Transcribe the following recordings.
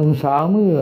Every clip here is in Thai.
นุ่มสาวเมื่อ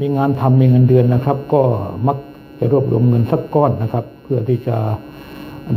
มีงานทำมีเงินเดือนนะครับ ก็มักจะรวบรวมเงินสักก้อนนะครับ เพื่อที่จะ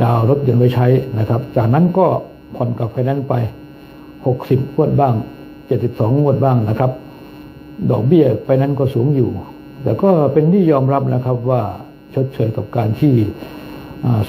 ดาวรถยนต์ไว้ใช้นะครับ จากนั้นก็ผ่อนกับไฟแนนซ์ไป 60งวดบ้าง 72งวดบ้างนะครับ ดอกเบี้ยไฟแนนซ์ก็สูงอยู่ แต่ก็เป็นที่ยอมรับนะครับว่าชดเชยกับการที่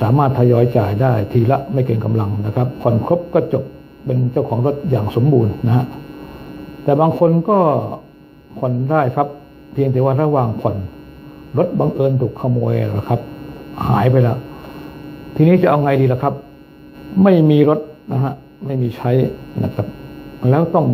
สามารถทยอยจ่ายได้ทีละไม่เกินกำลังนะครับผ่อนครบก็จบเป็นเจ้าของรถอย่างสมบูรณ์นะฮะแต่บางคนก็ ผ่อนได้ครับ เพียงแต่ว่าระหว่างผ่อนรถบังเอิญถูกขโมยนะครับ หายไปแล้ว ทีนี้จะเอาไงดีล่ะครับ ไม่มีรถนะฮะไม่มีใช้นะครับ แล้วต้อง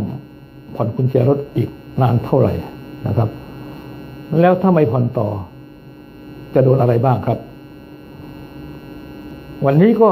ผ่อนกุญแจรถอีกนานเท่าไหร่นะครับ แล้วถ้าไม่ผ่อนต่อ จะโดนอะไรบ้างครับ วันนี้ก็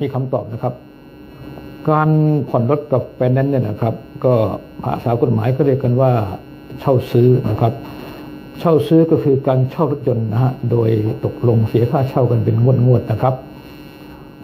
มีคำตอบนะครับ การผ่อนรถกับไฟแนนซ์เนี่ยนะครับ ก็ภาษากฎหมายก็เรียกกันว่า เช่าซื้อนะครับ เช่าซื้อก็คือการเช่ารถยนต์นะฮะโดยตกลงเสียค่าเช่ากันเป็นงวดงวดๆนะครับ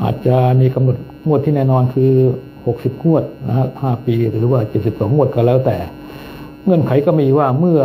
อาจจะมีกำหนดงวดที่แน่นอนคือ 60 งวดนะฮะ5ปีหรือว่า 72 งวดก็แล้วแต่ เงื่อนไขก็มีว่าเมื่อ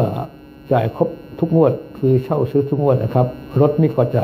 จ่ายครบทุกงวด คือเช่าซื้อทุกงวดนะครับ รถนี่ก็จะ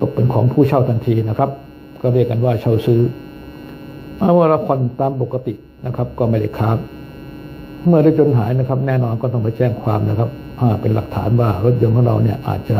ตกเป็นของผู้เช่าทันทีนะครับ ก็เรียกกันว่าเช่าซื้อเมื่อเราผ่อนตามปกตินะครับ ก็ไม่ได้ค้าง เมื่อรถยนต์หายนะครับ แน่นอนก็ต้องไปแจ้งความนะครับเป็นหลักฐานว่ารถยนต์ของเราเนี่ยอาจจะ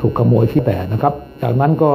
ถูกขโมยที่แต่นะครับ จากนั้นก็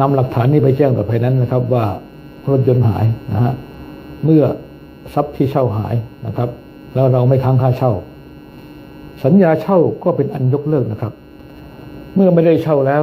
นำหลักฐานนี้ไปแจ้งต่อภายนั้นนะครับ ว่ารถยนต์หายนะฮะเมื่อทรัพย์ที่เช่าหายนะครับ แล้วเราไม่ค้างค่าเช่า สัญญาเช่าก็เป็นอันยกเลิกนะครับ เมื่อไม่ได้เช่าแล้ว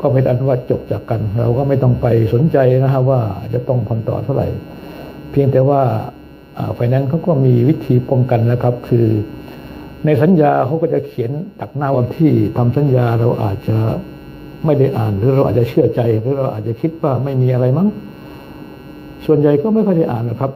ก็เป็นอันว่าจบจากกัน เราก็ไม่ต้องไปสนใจนะครับว่าจะต้องผ่อนต่อเท่าไหร่ เพียงแต่ว่าไฟแนนซ์เขาก็มีวิธีป้องกันนะครับ คือ ในสัญญาเขาก็จะเขียนตักหน้าวันที่ทำสัญญาเราอาจจะไม่ได้อ่านหรือเราอาจจะเชื่อใจหรือเราอาจจะคิดว่าไม่มีอะไรมั้งส่วนใหญ่ก็ไม่ค่อยได้อ่านนะครับ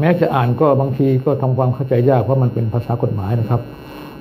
แม้จะอ่านก็บางทีก็ทำความเข้าใจยากเพราะมันเป็นภาษากฎหมายนะครับ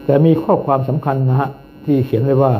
แต่มีข้อความสำคัญนะฮะที่เขียนไว้ว่า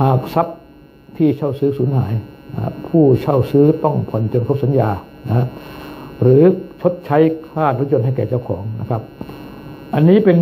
หากทรัพย์ที่เช่าซื้อสูญหาย ผู้เช่าซื้อต้องผ่อนจนครบสัญญานะ หรือชดใช้ค่ารถยนต์ให้แก่เจ้าของนะครับ อันนี้เป็น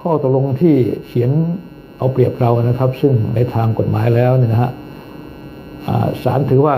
ข้อตกลงที่เขียนเอาเปรียบเรานะครับ ซึ่งในทางกฎหมายแล้วเนี่ยนะฮะศาลถือว่า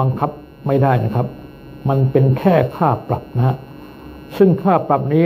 บังคับไม่ได้นะครับ มันเป็นแค่ค่าปรับนะฮะซึ่งค่าปรับนี้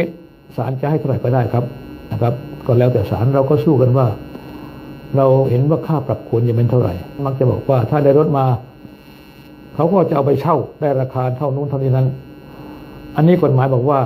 ศาลจะให้เท่าไหร่ก็ได้ครับนะครับ ก็แล้วแต่ศาลเราก็สู้กันว่า เราเห็นว่าค่าปรับควรจะเป็นเท่าไหร่ มักจะบอกว่าถ้าได้รถมา เขาก็จะเอาไปเช่าได้ราคาเท่านู้นเท่านี้นั้น อันนี้กฎหมายบอกว่า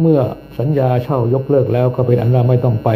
เมื่อสัญญาเช่ายกเลิกแล้วก็เป็นอันว่าไม่ต้องไป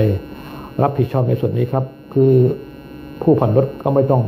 รับผิดชอบในส่วนนี้ครับ คือผู้ผ่อนรถก็ไม่ต้อง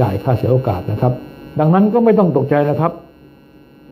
จ่ายค่าเสียโอกาสนะครับ ดังนั้นก็ไม่ต้องตกใจนะครับ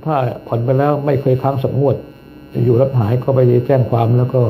ถ้าผ่อนไปแล้วไม่เคยค้างสักงวด อยู่รถหายก็ไปแจ้งความแล้วก็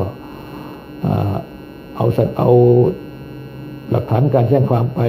เอาสัเอาหลักฐานการแจ้งความไป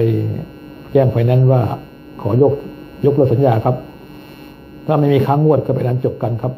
แจ้งไฟแนนซ์ว่า ขอยกยกเลิกสัญญาครับ ถ้าไม่มีค้างงวดก็เป็นอันจบกันครับ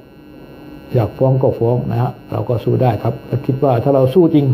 อยากฟ้องก็ฟ้องนะฮะเราก็สู้ได้ครับและคิดว่าถ้าเราสู้จริง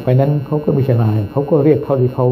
ไฟแนนซ์เขาก็มีทนายเขาก็เรียกเท่าที่เขา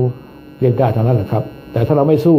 เรียกได้เท่านั้นแหละครับ แต่ถ้าเราไม่สู้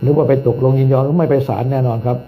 หรือว่าไปตกลงยินยอมหรือไม่ไปศาลแน่นอนครับ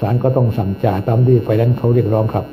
ศาลก็ต้องสั่งจ่ายตามที่ไฟแนนซ์เขาเรียกร้องครับ